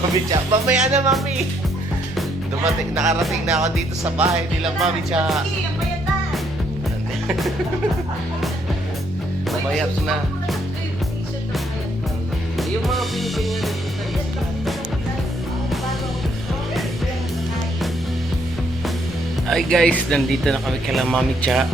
Mami Cha. Mamaya na, Mami. Dumating, nakarating na ako dito sa bahay nila, Mami Cha. Sige, ang bayad na. Mamayat na. Yung mga dito. Ay guys, nandito na kami kala Mami Cha.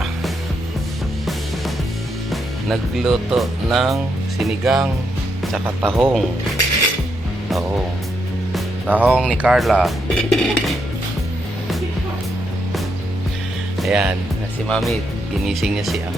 Nagluto ng sinigang tsaka tahong. Tahong. Tahong ni Carla. Ayan, si Mami, ginising niya siya.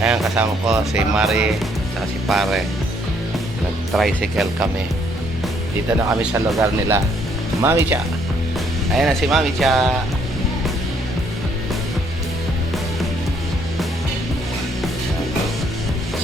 Ayan, kasama ko si Mari at si Pare. Nag-tricycle kami. Dito na kami sa lugar nila. Mami Cha. Ayan na si Mami Cha.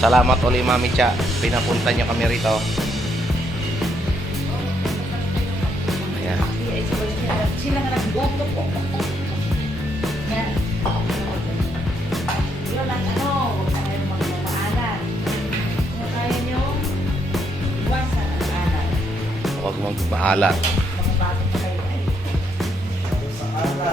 Salamat uli Mami Cha. Pinapunta niyo kami rito.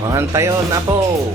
Mga tayo na po.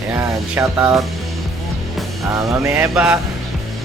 Ayan, shout out. Ah, Mami Eva,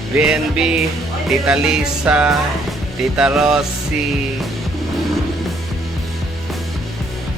BNB, Tita Lisa, Tita Rosie,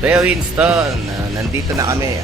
Kuya Winston, ah, nandito na kami.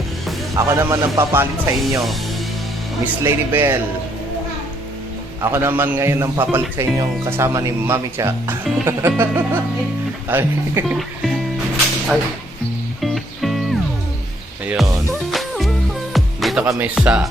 Ako naman ang papalit sa inyo. Miss Lady Bell. Ako naman ngayon ang papalit sa inyo kasama ni Mami Cha. Ay. Ay. Ayun. Dito kami sa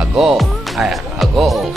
Ago. Ay, Ago.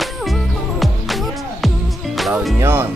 La Union.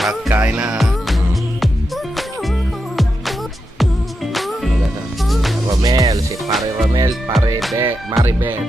Kakain na. Romel, si Pare Romel, Pare Be, Maribel.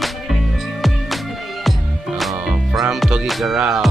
Oh, from Tugigaraw.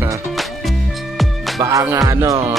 Baka nga ano,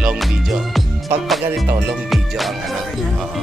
long video. Pag pag ganito, long video ang ano. Oo.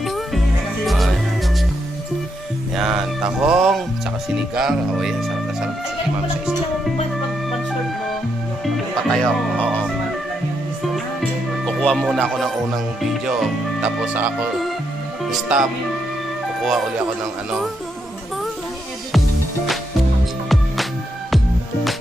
Ay. Yan, tahong, tsaka sinigang. Oh, yan, sarap na sarap si mami sa isda. Pag-short mo, yung Patayo, oo. Kukuha muna ako ng unang video. Tapos ako stop. Kukuha uli ako ng ano.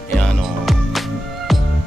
Yan o.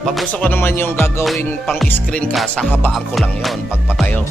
Pag gusto ko naman yung gagawing pang screen ka, sa habaan ko lang yon pagpatayo.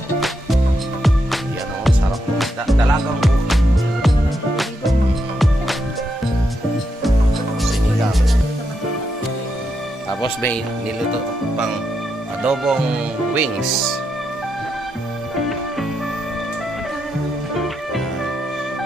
Yan o, sarap na. Da dalagang buhay. Sinigang. Tapos may niluto pang adobong wings.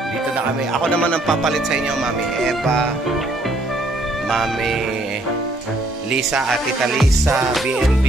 Dito na kami. Ako naman ang papalit sa inyo, Mami Eva, Mami Lisa at Tita Lisa, BNB,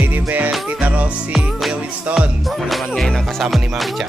Lady Bell, Tita Rosie, Kuya Winston. Ako naman ngayon ang kasama ni Mami Cha.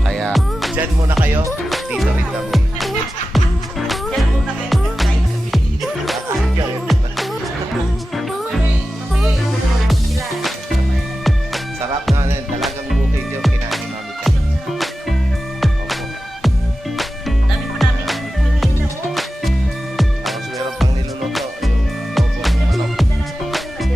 Kaya, dyan muna kayo. Dito rin kami.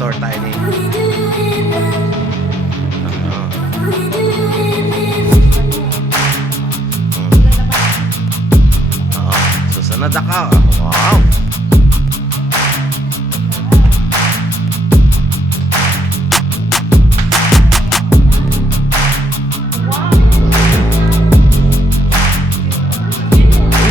Nagtutor tayo ni... Ano? Oo. Susunod ako.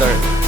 after.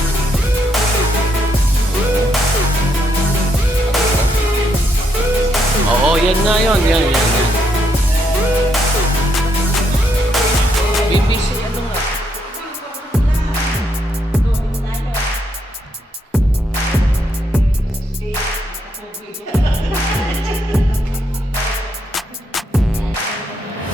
Oo, yan nga yun. Yan, yan, yan.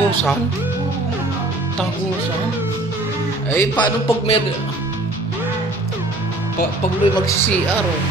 Tagusan? Tagusan? Eh, paano pag may... Pa, pag may magsi-CR, oh.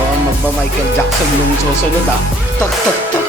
Oh, magba-Michael Jackson yung susunod, ah. Tak, tak, tak.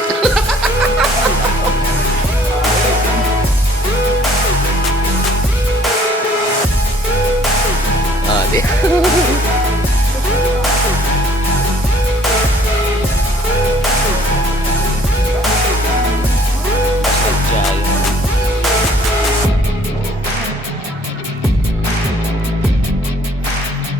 ah, di.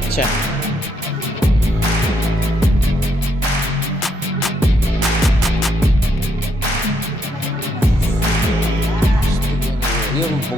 Granite siya. Yun, bu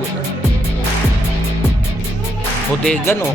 bodega no.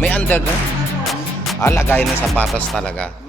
May underground. Ah, lagay ng sapatos talaga.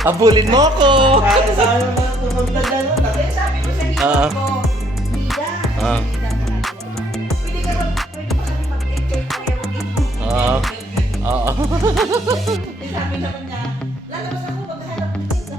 Abulin mo ako. Kaya sabi ko sa hito Ah. ko, Nida, Ah. Nida na. Pwede ka mag, pwede pa kami mag-enjoy. Oo. Oo. Eh, Sabi sa kanya, lalabas ako maghanap ng pizza.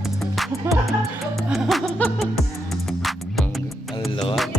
Ang ang luwag.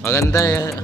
Maganda yan.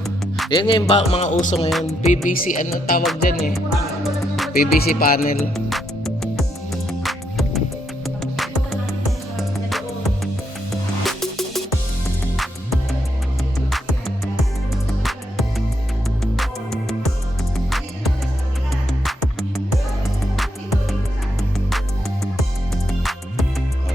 Yan nga yung ba, mga uso ngayon. PVC, ano tawag dyan eh? PVC panel.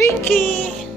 Twinkie!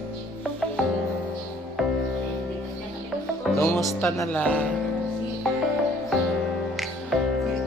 Kumusta na lang?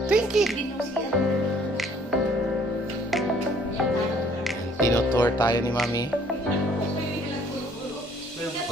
Twinkie! Tinotour tayo ni Mami.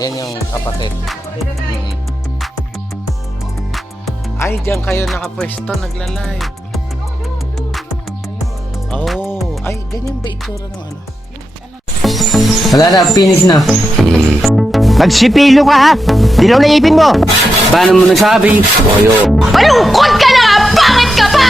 Yan yung kapatid. Mhm. Ay, diyan kayo nakapwesto, nagla-live. Oh, ay, ganyan ba itsura ng ano? Wala na, finish na. Magsipilo ka ha! Dilaw na ipin mo! Paano mo nasabi? Malungkot ka na nga! Pangit ka pa!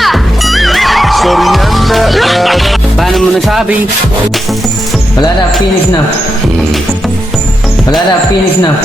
Paano mo nasabi? Wala na, finish na. Wala na, finish na.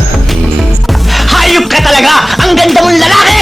Hayop ka talaga! Ang ganda mong lalaki!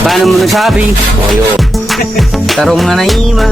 Paano mo nasabi? Tarong nga na ima.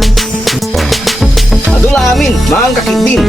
Adul amin, mga kakit din.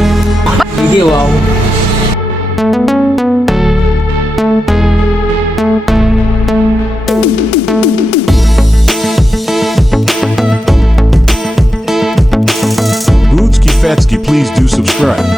Hindi, wow. Roots Kifetsky, please do subscribe.